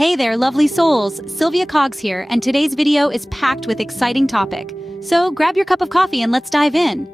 Hey there, lovely souls! Sylvia Cogs here, and today's video is packed with exciting topic. So grab your cup of coffee and let's dive in.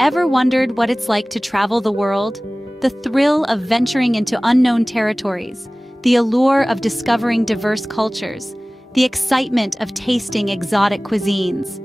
Ever wondered what it's like to travel the world? The thrill of venturing into unknown territories, the allure of discovering diverse cultures, the excitement of tasting exotic cuisines.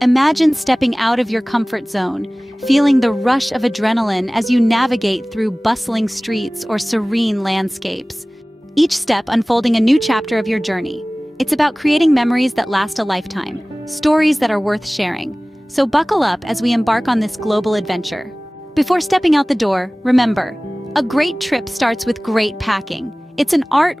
Imagine stepping out of your comfort zone, feeling the rush of adrenaline as you navigate through bustling streets or serene landscapes each step unfolding a new chapter of your journey. It's about creating memories that last a lifetime, stories that are worth sharing. So buckle up as we embark on this global adventure. Before stepping out the door, remember, a great trip starts with great packing. It's an art,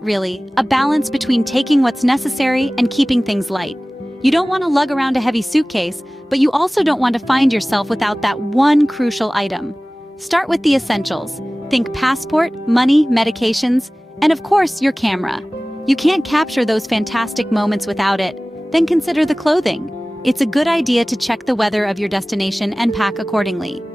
really, a balance between taking what's necessary and keeping things light. You don't want to lug around a heavy suitcase, but you also don't want to find yourself without that one crucial item. Start with the essentials. Think passport, money, medications, and of course, your camera. You can't capture those fantastic moments without it. Then consider the clothing. It's a good idea to check the weather of your destination and pack accordingly.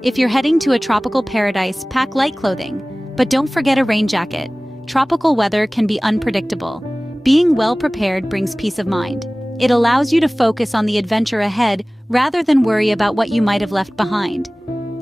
If you're heading to a tropical paradise, pack light clothing. But don't forget a rain jacket. Tropical weather can be unpredictable. Being well prepared brings peace of mind. It allows you to focus on the adventure ahead rather than worry about what you might have left behind.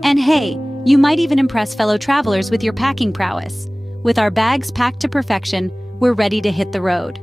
And hey, you might even impress fellow travelers with your packing prowess. With our bags packed to perfection, we're ready to hit the road.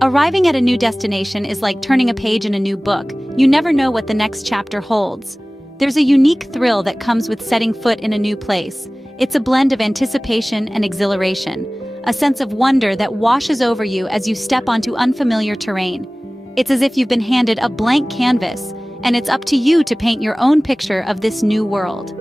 Arriving at a new destination is like turning a page in a new book. You never know what the next chapter holds. There's a unique thrill that comes with setting foot in a new place. It's a blend of anticipation and exhilaration, a sense of wonder that washes over you as you step onto unfamiliar terrain. It's as if you've been handed a blank canvas, and it's up to you to paint your own picture of this new world.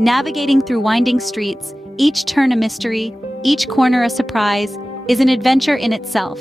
Navigating through winding streets, each turn a mystery, each corner a surprise, is an adventure in itself.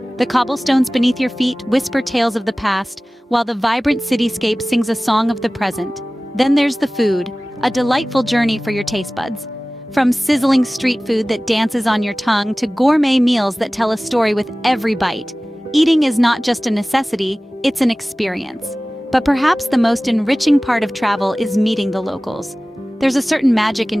The cobblestones beneath your feet whisper tales of the past, while the vibrant cityscape sings a song of the present. Then there's the food, a delightful journey for your taste buds. From sizzling street food that dances on your tongue to gourmet meals that tell a story with every bite, eating is not just a necessity, it's an experience. But perhaps the most enriching part of travel is meeting the locals. There's a certain magic in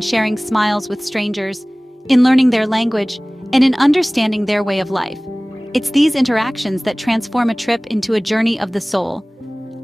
sharing smiles with strangers, in learning their language, and in understanding their way of life. It's these interactions that transform a trip into a journey of the soul.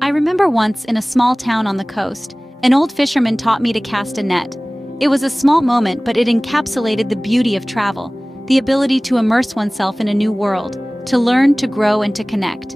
I remember once in a small town on the coast, an old fisherman taught me to cast a net. It was a small moment, but it encapsulated the beauty of travel, the ability to immerse oneself in a new world, to learn, to grow, and to connect.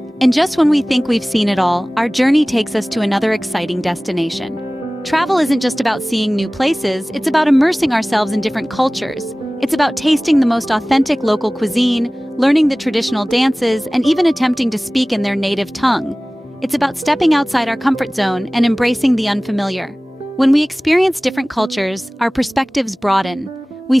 And just when we think we've seen it all, our journey takes us to another exciting destination. Travel isn't just about seeing new places, it's about immersing ourselves in different cultures. It's about tasting the most authentic local cuisine, learning the traditional dances, and even attempting to speak in their native tongue. It's about stepping outside our comfort zone and embracing the unfamiliar. When we experience different cultures, our perspectives broaden. We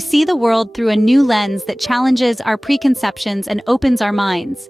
see the world through a new lens that challenges our preconceptions and opens our minds.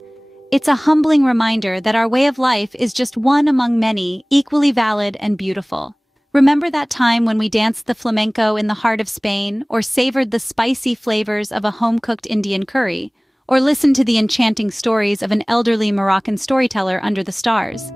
It's a humbling reminder that our way of life is just one among many, equally valid and beautiful. Remember that time when we danced the flamenco in the heart of Spain, or savored the spicy flavors of a home-cooked Indian curry, or listened to the enchanting stories of an elderly Moroccan storyteller under the stars?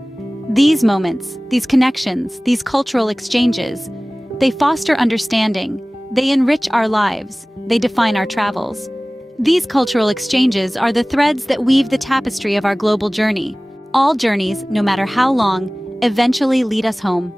These moments, these connections, these cultural exchanges, they foster understanding, they enrich our lives, they define our travels. These cultural exchanges are the threads that weave the tapestry of our global journey. All journeys, no matter how long, eventually lead us home.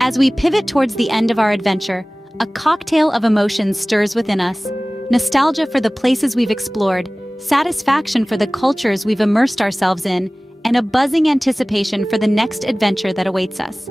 As we pivot towards the end of our adventure, a cocktail of emotions stirs within us. Nostalgia for the places we've explored, satisfaction for the cultures we've immersed ourselves in, and a buzzing anticipation for the next adventure that awaits us.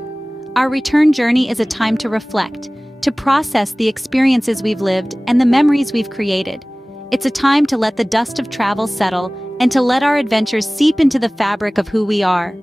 Our return journey is a time to reflect, to process the experiences we've lived and the memories we've created. It's a time to let the dust of travel settle and to let our adventures seep into the fabric of who we are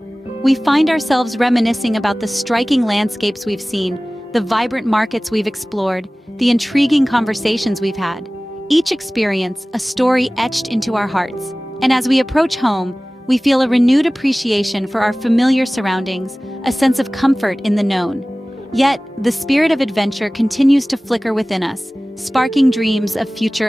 we find ourselves reminiscing about the striking landscapes we've seen, the vibrant markets we've explored, the intriguing conversations we've had. Each experience, a story etched into our hearts. And as we approach home, we feel a renewed appreciation for our familiar surroundings, a sense of comfort in the known. Yet, the spirit of adventure continues to flicker within us, sparking dreams of future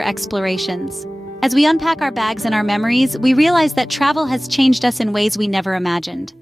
explorations. As we unpack our bags and our memories, we realize that travel has changed us in ways we never imagined.